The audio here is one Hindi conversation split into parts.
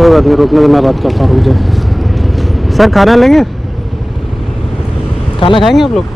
कोई बात नहीं रुकने मैं बात करता हूँ जाओ। सर खाना लेंगे? खाना खाएँगे आप लोग?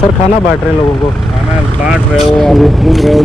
सर खाना बांट रहे हैं लोगों को। खाना बांट रहे हो आप घूम रहे हो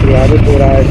प्रभावित हो रहा है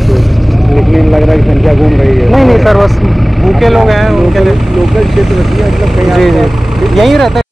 देखने में लग रहा है कि संख्या घूम रही है। नहीं नहीं सर बस भूखे लोग हैं उनके लिए। लोकल क्षेत्र मतलब कहीं जी जी। यहीं रहते हैं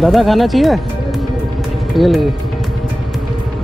दादा खाना चाहिए? ये लीजिए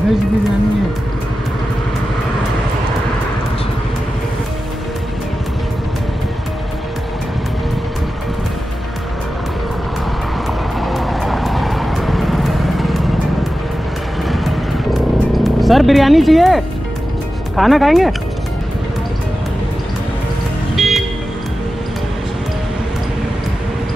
वेज बिरयानी है। सर बिरयानी चाहिए? खाना खाएँगे?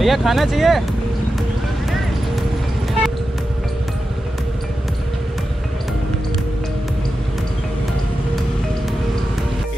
भैया, खाना चाहिए?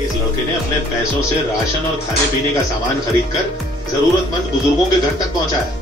इस लड़के ने अपने पैसों से राशन और खाने पीने का सामान खरीद कर जरूरतमंद बुज़ुर्गों के घर तक पहुँचाया।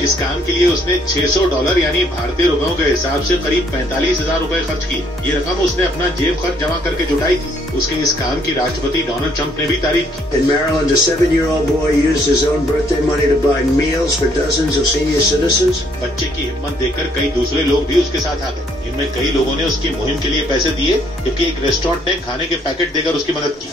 इस काम के लिए उसने 600 डॉलर यानी भारतीय रुपयों के हिसाब से करीब पैंतालीस हज़ार रूपए खर्च किए। ये रकम उसने अपना जेब खर्च जमा करके जुटाई थी। उसके इस काम की राष्ट्रपति डोनाल्ड ट्रंप ने भी तारीफ़ की। In Maryland, a seven year old boy used his own birthday money to buy meals for dozens of senior citizens. बच्चे की हिम्मत देखकर कई दूसरे लोग भी उसके साथ आ गए। इनमें कई लोगों ने उसकी मुहिम के लिए पैसे दिए जबकि एक रेस्टोरेंट ने खाने के पैकेट देकर उसकी मदद की।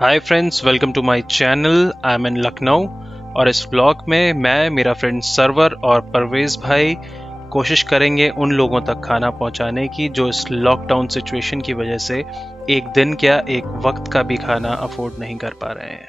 Hi friends welcome to my channel I am in Lucknow और इस ब्लॉग में मैं, मेरा फ्रेंड सरवर और परवेज भाई कोशिश करेंगे उन लोगों तक खाना पहुँचाने की, जो इस लॉकडाउन सिचुएशन की वजह से एक दिन क्या एक वक्त का भी खाना अफोर्ड नहीं कर पा रहे हैं।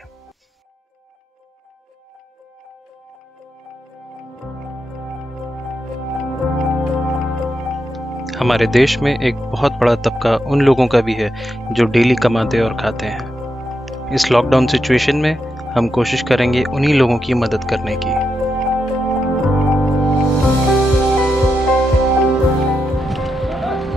हमारे देश में एक बहुत बड़ा तबका उन लोगों का भी है, जो डेली कमाते और खाते हैं। इस लॉकडाउन सिचुएशन में हम कोशिश करेंगे उन्हीं लोगों की मदद करने की।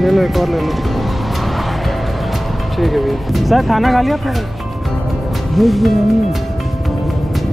ले लो एक और ले लो। ठीक है भैया। सर खाना खा लिया? आपने भूख भी नहीं है।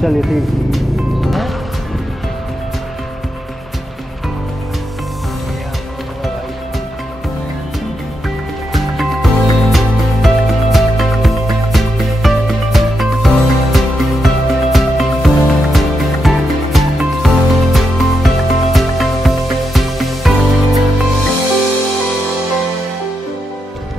चलिए ठीक।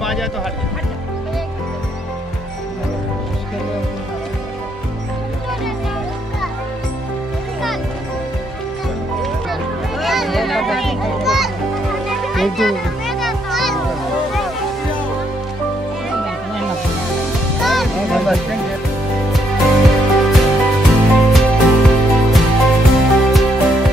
पा जाए तो हट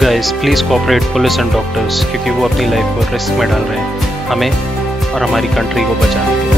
guys please cooperate police and doctors क्योंकि वो अपनी लाइफ को रिस्क में डाल रहे हैं। हमें और हमारी कंट्री को बचाने के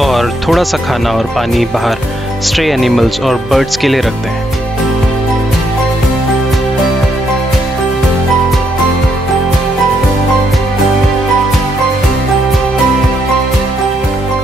और थोड़ा सा खाना और पानी बाहर स्ट्रे एनिमल्स और बर्ड्स के लिए रखते हैं।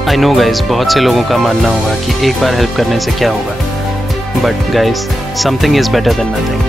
आई नो गाइज़ बहुत से लोगों का मानना होगा कि एक बार हेल्प करने से क्या होगा। But guys something is better than nothing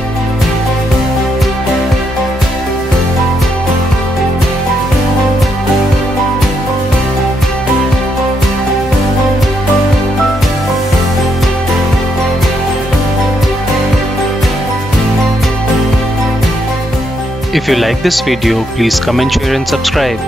If you like this video, please comment, share and subscribe.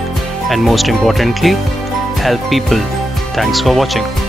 And most importantly, help people. Thanks for watching.